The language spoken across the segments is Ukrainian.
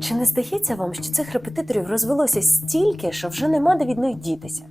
Чи не здається вам, що цих репетиторів розвелося стільки, що вже нема де від них дітися?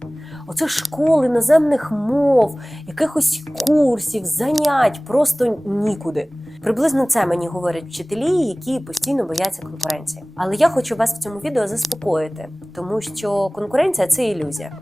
Оце школи іноземних мов, якихось курсів, занять, просто нікуди. Приблизно це мені говорять вчителі, які постійно бояться конкуренції. Але я хочу вас в цьому відео заспокоїти, тому що конкуренція це ілюзія.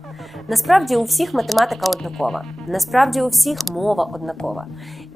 Насправді у всіх математика однакова, насправді у всіх мова однакова.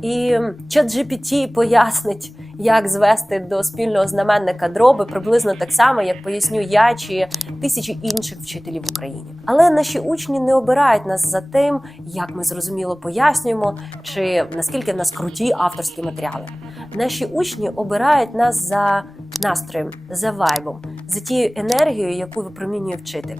І чат пояснить, як звести до спільного знаменника дроби приблизно так само, як поясню я чи тисячі інших вчителів в Україні. Але наші учні не обирають нас за тим, як ми зрозуміло пояснюємо, чи наскільки в нас круті авторські матеріали. Наші учні обирають нас за настроєм, за вайбом, за тією енергією, яку випромінює вчитель.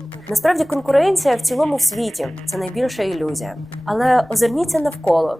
Насправді конкуренція в цілому світі це найбільша ілюзія. Але озирніться навколо.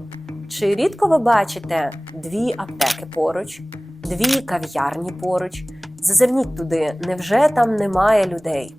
Чи рідко ви бачите дві аптеки поруч, дві кав'ярні поруч? Зазирніть туди, невже там немає людей?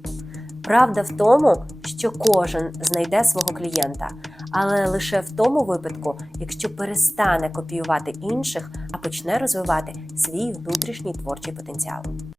Правда в тому, що кожен знайде свого клієнта, але лише в тому випадку, якщо перестане копіювати інших, а почне розвивати свій внутрішній творчий потенціал.